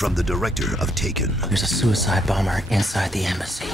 From the director of Taken, There's a suicide bomber inside the embassy.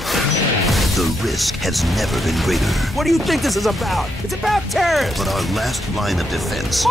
the risk has never been greater. What do you think this is about? It's about terrorists! But our last line of defense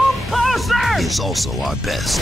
is also our best.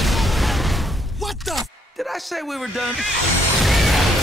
What the? Did I say we were done?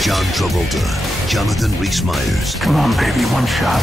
John Travolta, Jonathan Rhys Myers. Come on, baby, one shot.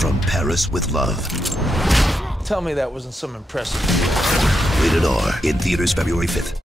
from Paris with Love. Tell me that wasn't some impressive. Rated R in theaters February 5th.